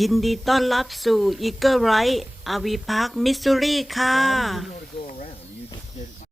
ยินดีต้อนรับสู่ Eagle Right RV Park Missouri ค่ะ You know to go around. You just did it.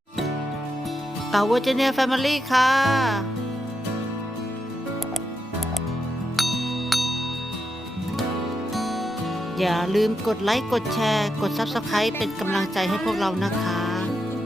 เต่า Virginia Family ค่ะ อย่าลืมกดไลค์ กดแชร์ กด Subscribe เป็นกำลังใจให้พวกเรานะคะ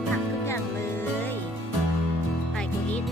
ผักทุกอย่างเลย ไปกูอิท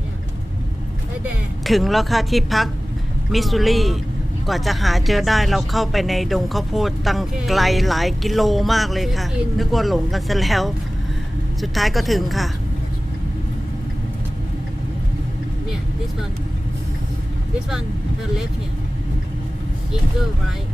เนี่ยไอแดงถึงแล้วค่ะที่พักมิสซูรี กว่าจะหาเจอได้เราเข้าไปในดงข้าวโพดตั้งไกลหลายกิโลมากเลยค่ะ นึกว่าหลงกันซะแล้ว สุดท้ายก็ถึงค่ะ เนี่ย this one this one the left เนี่ย eagle right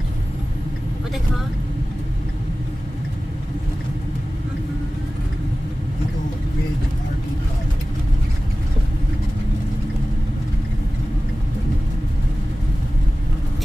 what they call Eagle Ridge RV Park.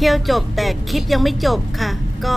เที่ยวจบแต่คลิปยังไม่จบค่ะ ก็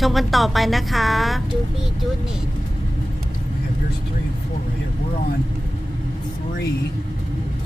ชมกันต่อไปนะคะ จูบี้จูเน็ต We have here's three and four right here. We're on three.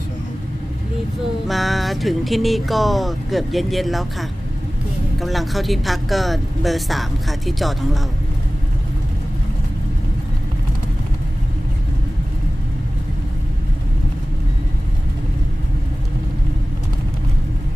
So รีโฟมาถึงที่นี่ก็เกือบเย็นๆแล้วค่ะกำลังเข้าที่พักก็เบอร์สามค่ะที่จอดของเรา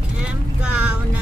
แคมป์กราวใน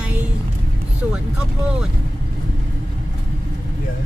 สวนข้าวโพด yeah,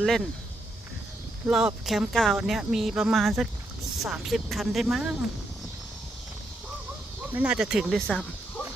นเล่น รอบแคมป์เก่าเนี่ยมีประมาณสักสามสิบคันได้มั้งไม่น่าจะถึงด้วยซ้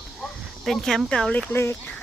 ำเป็นแคมป์เก่าเล็กๆ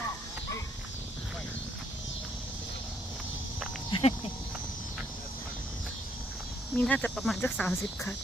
มีน่าจะประมาณสักสามสิบคัน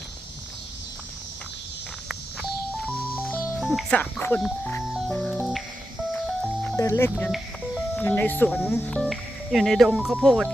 สามคน เดินเล่นกัน อยู่ในสวน อยู่ในดงข้าวโพด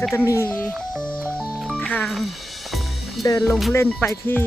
ก็จะมีทางเดินลงเล่นไปที่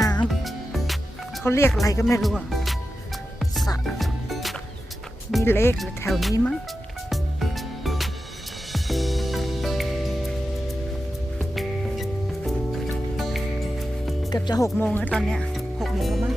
น้ำเขาเรียกอะไรก็ไม่รู้สระมีเลกหรือแถวนี้มั้งเกือบจะหกโมงแล้วตอนเนี้ยหกโมงแล้วมั้ง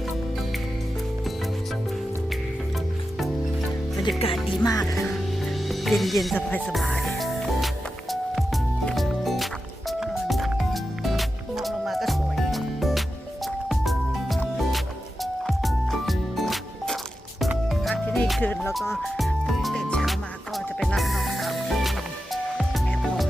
บรรยากาศดีมากอะ เย็นเย็นสบายสบายมองลงมาก็สวย พักที่นี่คืนแล้วก็ตื่นเช้ามาก็จะไปรับน้องสาวที่แอร์พอร์ต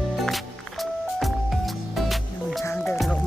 นู่นทางเดินลง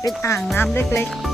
เป็นอ่างน้ำเล็กๆก็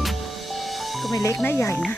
ไม่เล็กนะใหญ่นะ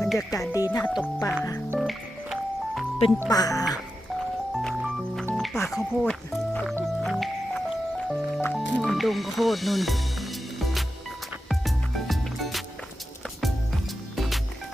บรรยากาศดีน่าตกปลาเป็นป่า ป่าข้าวโพดนู่นดงข้าวโพดนู่น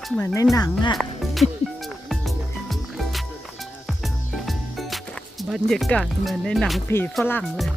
เหมือนในหนังอะ บรรยากาศเหมือนในหนังผีฝรั่งเลย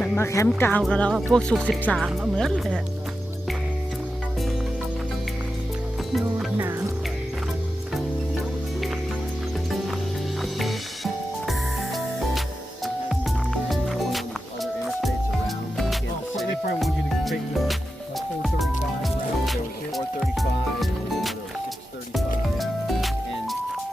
มันมาแคมป์กาวกันแล้ว พวกสุกสิบสามเหมือนเลย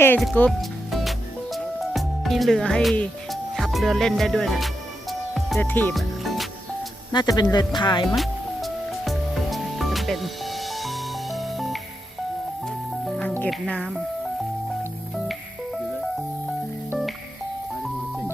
เคสกุ๊ปมีเรือให้ขับเรือเล่นได้ด้วยนะเรือถีบอะน่าจะเป็นเรือพายมั้งจะเป็นอ่างเก็บน้ำ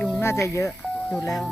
ยุงน่าจะเยอะดูแล้ว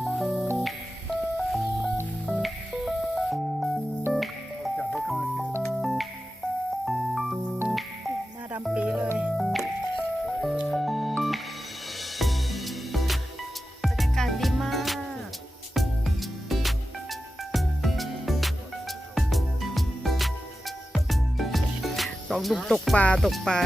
สองลุมตกปลาตกปลา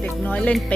เด็กน้อยเล่นเป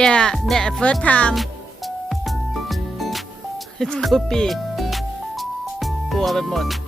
Yeah, the first time. It could be. กลั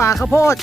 ป่าข้าวโพด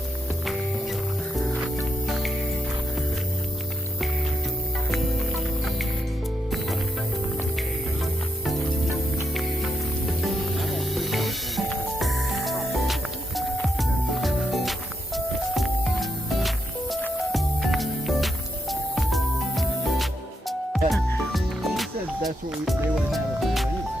that's what we, they would have had us do anyway.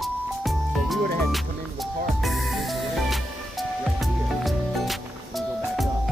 So we would have had to come into the park and around right here and go back up.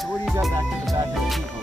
So what do you got back to the back of the people?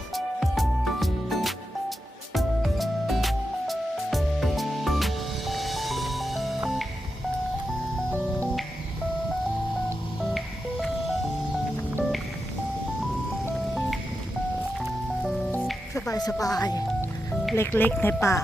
Bye-bye. เล็กๆในป่า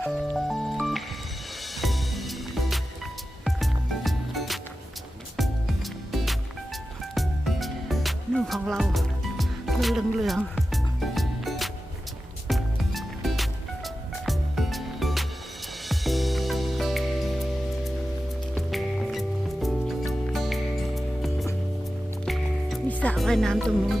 ายน้ำตรงนู้น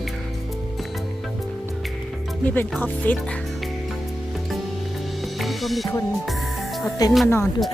นี่เป็นออฟฟิศก็มีคนเอาเต็นท์มานอนด้วย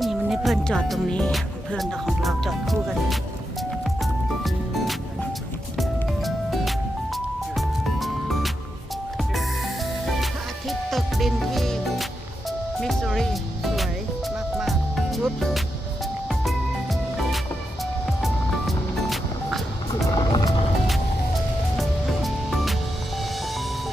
นี่มันได้เพื่อนจอดตรงนี้ เพื่อนของเราจอดคู่